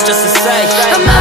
just to say.